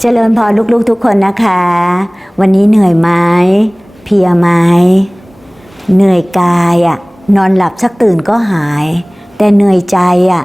เจริญพรลูกๆทุกคนนะคะ วันนี้เหนื่อยไหมเพียไหมเหนื่อยกายอะนอนหลับสักตื่นก็หาย แต่เหนื่อยใจอะ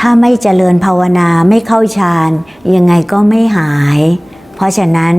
ถ้าไม่เจริญภาวนาไม่เข้าฌานยังไงก็ไม่หาย เพราะฉะนั้น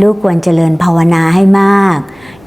ลูกควรเจริญภาวนาให้มาก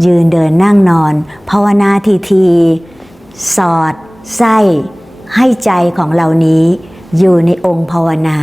ยืนเดินนั่งนอน ภาวนาทีทีๆสอดไส้ให้ใจของเรานี้อยู่ในองค์ภาวนา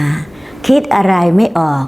คิดอะไรไม่ออก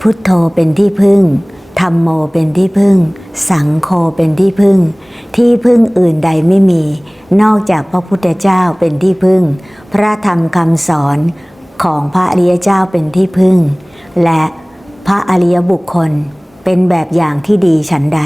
พุทโธเป็นที่พึ่งธรรมโมเป็นที่พึ่ง สังโฆเป็นที่พึ่ง ที่พึ่งอื่นใดไม่มี นอกจากพระพุทธเจ้าเป็นที่พึ่ง พระธรรมคำสอนของพระอริยเจ้าเป็นที่พึ่ง และพระอริยบุคคลเป็นแบบอย่างที่ดีฉันใด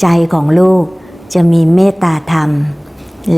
ใจของลูกจะมีเมตตาธรรม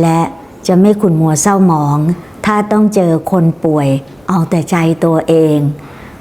และจะไม่ขุนมัวเศร้าหมอง ถ้าต้องเจอคนป่วย เอาแต่ใจตัวเอง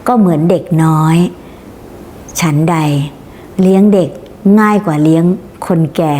ก็เหมือนเด็กน้อย ฉันใด เลี้ยงเด็กง่ายกว่าเลี้ยงคนแก่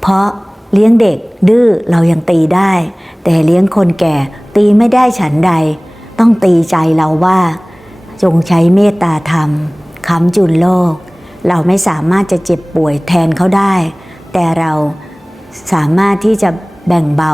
เพราะเลี้ยงเด็กดื้อเรายังตีได้ แต่เลี้ยงคนแก่ตีไม่ได้ฉันใด ต้องตีใจเราว่า จงใช้เมตตาธรรมค้ำจุนโลก เราไม่สามารถจะเจ็บป่วยแทนเขาได้ แต่เราสามารถที่จะแบ่งเบา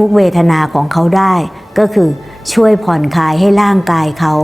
ทุกเวทนาของเขาได้ ก็คือช่วยผ่อนคลายให้ร่างกายเขา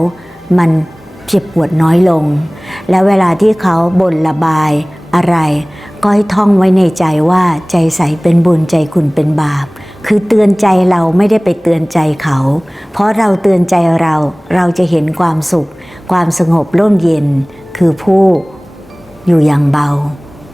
มันเจ็บปวดน้อยลง และเวลาที่เขาบ่นระบายอะไรก็ให้ท่องไว้ในใจว่าใจใสเป็นบุญใจคุณเป็นบาป คือเตือนใจเราไม่ได้ไปเตือนใจเขา เพราะเราเตือนใจเราเราจะเห็นความสุข ความสงบร่มเย็น คือผู้อยู่อย่างเบา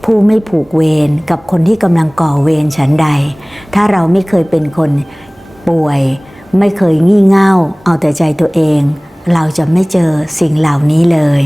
ผู้ไม่ผูกเวรกับคนที่กำลังก่อเวรฉันใด ถ้าเราไม่เคยเป็นคนป่วย ไม่เคยงี่เง่า เอาแต่ใจตัวเอง เราจะไม่เจอสิ่งเหล่านี้เลย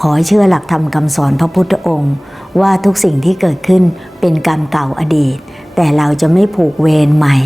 ขอเชื่อหลักธรรมคำสอนพระพุทธองค์ ว่าทุกสิ่งที่เกิดขึ้นเป็นกรรมเก่าอดีต แต่เราจะไม่ผูกเวรใหม่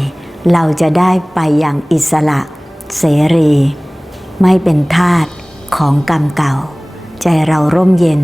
เราจะได้ไปอย่างอิสระ เสรี ไม่เป็นทาสของกรรมเก่า ใจเราร่มเย็น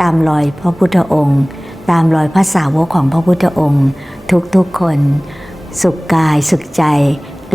ตามรอยพระพุทธองค์ ตามรอยพระสาวกของพระพุทธองค์ ทุกๆคน สุขกายสุขใจ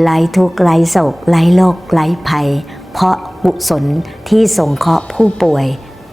ไร้ทุกข์ไร้โศกไร้โรคไร้ภัย เพราะบุศลที่สงเคราะห์ผู้ป่วย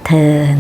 เทิน